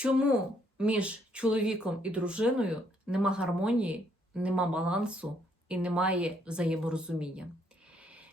Чому між чоловіком і дружиною нема гармонії, нема балансу і немає взаєморозуміння?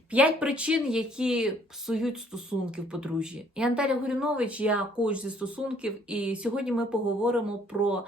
П'ять причин, які псують стосунки в подружжі. Я Наталя Горінович, я коуч зі стосунків, і сьогодні ми поговоримо про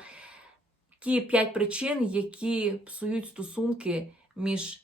ті п'ять причин, які псують стосунки між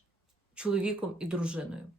чоловіком і дружиною.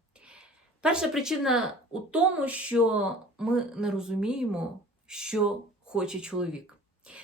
Перша причина у тому, що ми не розуміємо, що хоче чоловік.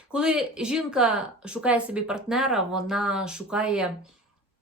Коли жінка шукає собі партнера, вона шукає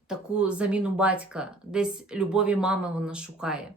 таку заміну батька, десь любові мами вона шукає.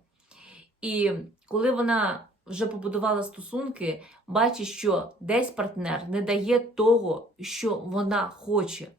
І коли вона вже побудувала стосунки, бачить, що десь партнер не дає того, що вона хоче.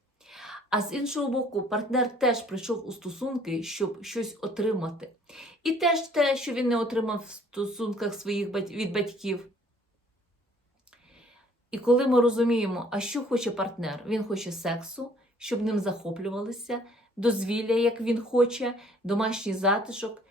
А з іншого боку, партнер теж прийшов у стосунки, щоб щось отримати. І теж те, що він не отримав в стосунках своїх від батьків. І коли ми розуміємо, а що хоче партнер, він хоче сексу, щоб ним захоплювалися, дозвілля, як він хоче, домашній затишок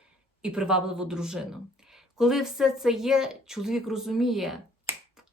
і привабливу дружину. Коли все це є, чоловік розуміє,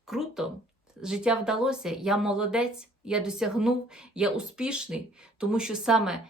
круто, життя вдалося, я молодець, я досягнув, я успішний, тому що саме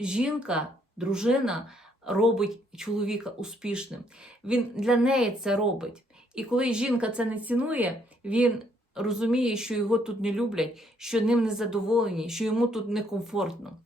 жінка, дружина робить чоловіка успішним. Він для неї це робить. І коли жінка це не цінує, він розуміє, що його тут не люблять, що ним не задоволені, що йому тут некомфортно.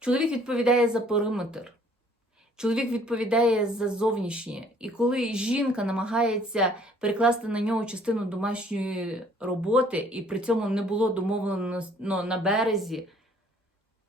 Чоловік відповідає за периметр. Чоловік відповідає за зовнішнє. І коли жінка намагається перекласти на нього частину домашньої роботи, і при цьому не було домовлено на березі,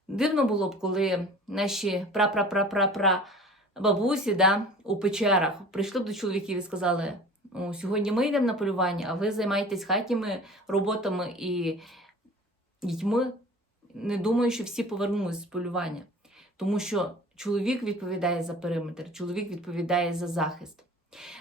дивно було б, коли наші пра-пра-пра-пра-пра бабусі да, у печерах прийшли б до чоловіків і сказали: «Ну, сьогодні ми йдемо на полювання, а ви займаєтесь хатніми роботами і дітьми. Не думаю, що всі повернулись з полювання. Тому що чоловік відповідає за периметр, чоловік відповідає за захист.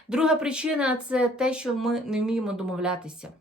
Друга причина це те, що ми не вміємо домовлятися.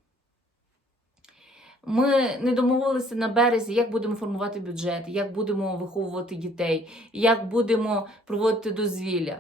Ми не домовилися на березі, як будемо формувати бюджет, як будемо виховувати дітей, як будемо проводити дозвілля.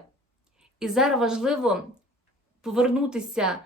І зараз важливо повернутися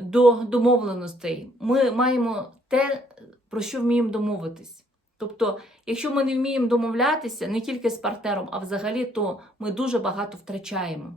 до домовленостей. Ми маємо те, про що вміємо домовитись. Тобто, якщо ми не вміємо домовлятися не тільки з партнером, а взагалі, то ми дуже багато втрачаємо.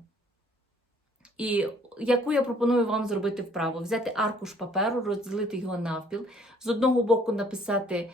І яку я пропоную вам зробити вправу? Взяти аркуш паперу, розділити його навпіл, з одного боку написати,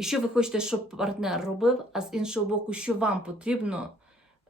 що ви хочете, щоб партнер робив, а з іншого боку, що вам потрібно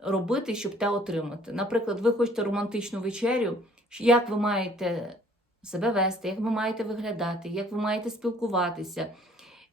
робити, щоб те отримати. Наприклад, ви хочете романтичну вечерю, як ви маєте себе вести, як ви маєте виглядати, як ви маєте спілкуватися.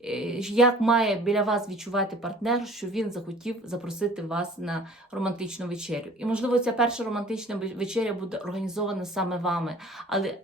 Е, Як має біля вас відчувати партнер, що він захотів запросити вас на романтичну вечерю? І можливо, ця перша романтична вечеря буде організована саме вами, але е,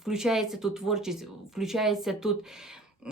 включається тут творчість, включається тут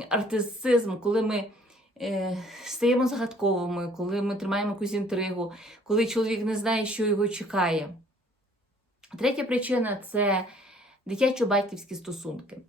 артистизм, коли ми е, стаємо загадковими, коли ми тримаємо якусь інтригу, коли чоловік не знає, що його чекає. Третя причина це дитячо-батьківські стосунки.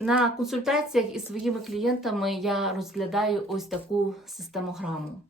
На консультаціях із своїми клієнтами я розглядаю ось таку системограму.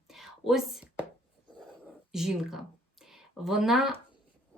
Ось жінка. Вона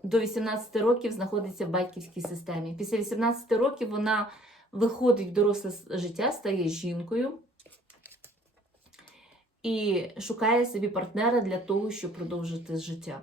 до 18 років знаходиться в батьківській системі. Після 18 років вона виходить в доросле життя, стає жінкою і шукає собі партнера для того, щоб продовжити життя.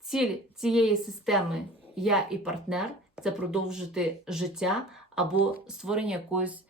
Ціль цієї системи я і партнер це продовжити життя або створення якогось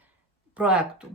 проекту.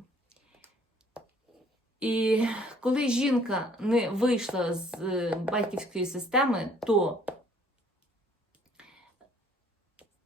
І коли жінка не вийшла з е, батьківської системи, то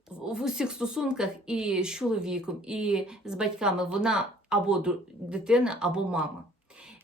в в усіх стосунках і з чоловіком, і з батьками вона або дитина, або мама.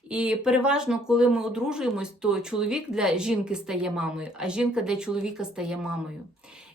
І переважно, коли ми одружуємось, то чоловік для жінки стає мамою, а жінка для чоловіка стає мамою.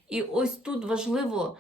І ось тут важливо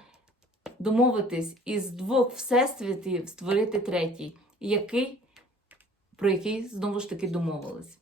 домовитись із двох всесвітів створити третій, який, про який знову ж таки домовились.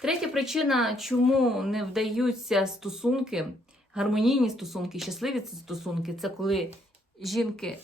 Третя причина, чому не вдаються стосунки, гармонійні стосунки, щасливі стосунки, це коли жінки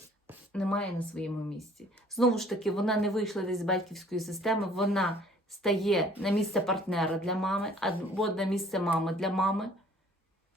немає на своєму місці. Знову ж таки, вона не вийшла десь з батьківської системи, вона стає на місце партнера для мами або на місце мами для мами.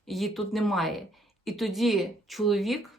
Її тут немає. І тоді чоловік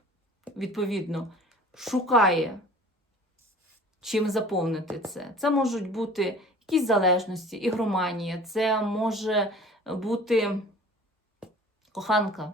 відповідно, шукає, чим заповнити це. Це можуть бути якісь залежності, ігроманія, це може бути коханка.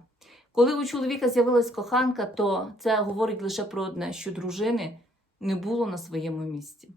Коли у чоловіка з'явилась коханка, то це говорить лише про одне, що дружини не було на своєму місці.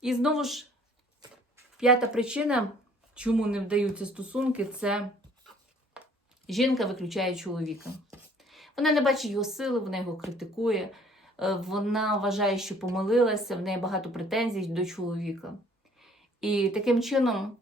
І знову ж, п'ята причина, чому не вдаються стосунки, це жінка виключає чоловіка. Вона не бачить його сили, вона його критикує, е, вона вважає, що помилилася, в неї багато претензій до чоловіка. І таким чином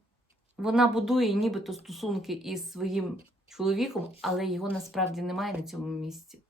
вона будує нібито стосунки із своїм чоловіком, але його насправді немає на цьому місці.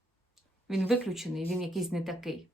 Він виключений, він якийсь не такий.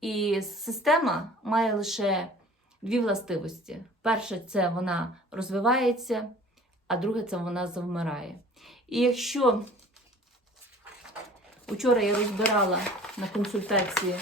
І система має лише дві властивості: перше, це вона розвивається, а друге, це вона завмирає. І якщо Учора я розбирала на консультації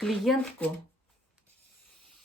клієнтку,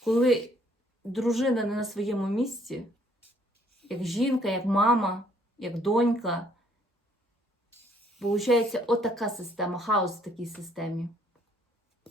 коли дружина не на своєму місці, як жінка, як мама, як донька, виходить отака система, хаос в такій системі.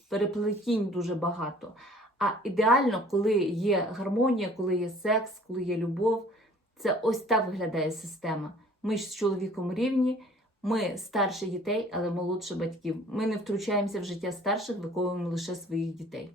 Переплетінь дуже багато. А ідеально, коли є гармонія, коли є секс, коли є любов, це ось так виглядає система. Ми ж з чоловіком рівні. Ми старші дітей, але молодше батьків. Ми не втручаємося в життя старших, виховуємо лише своїх дітей.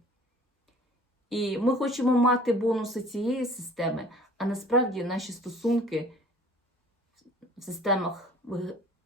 І ми хочемо мати бонуси цієї системи, а насправді наші стосунки в системах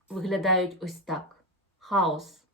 виглядають ось так: хаос.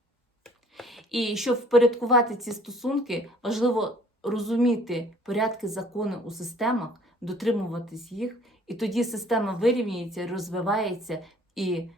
І щоб впорядкувати ці стосунки, важливо розуміти порядки, закони у системах, дотримуватись їх, і тоді система вирівнюється, розвивається і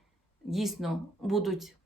дійсно будуть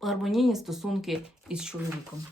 гармонійні стосунки із чоловіком.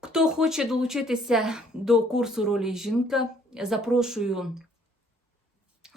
Хто хоче долучитися до курсу ролі жінка, запрошую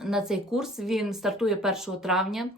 на цей курс. Він стартує 1 травня.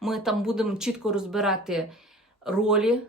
Ми там будемо чітко розбирати ролі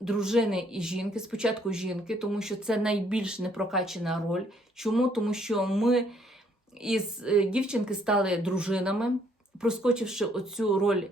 дружини і жінки. Спочатку жінки, тому що це найбільш непрокачена роль. Чому? Тому що ми із е, дівчинки стали дружинами проскочивши оцю роль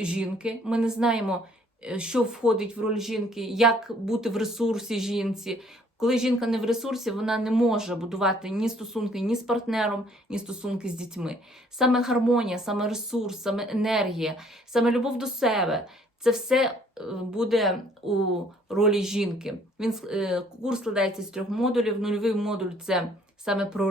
жінки, ми не знаємо, е, що входить в роль жінки, як бути в ресурсі жінці. Коли жінка не в ресурсі, вона не може будувати ні стосунки ні з партнером, ні стосунки з дітьми. Саме гармонія, саме ресурс, саме енергія, саме любов до себе. Це все е, буде у ролі жінки. Він е, курс складається з трьох модулів. Нульовий модуль це саме про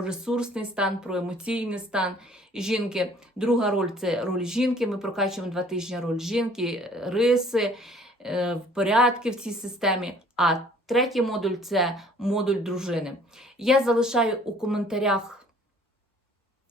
ресурсний стан, про емоційний стан жінки. Друга роль це роль жінки. Ми прокачуємо два тижні роль жінки, риси, е, порядки в цій системі. А третій модуль це модуль дружини. Я залишаю у коментарях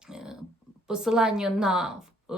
е, посилання на е,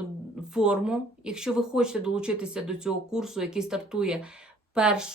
форму. Якщо ви хочете долучитися до цього курсу, який стартує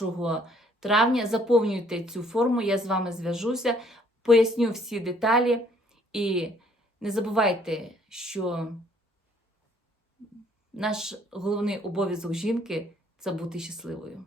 1 травня, заповнюйте цю форму, я з вами зв'яжуся, поясню всі деталі. І не забувайте, що наш головний обов'язок жінки це бути щасливою.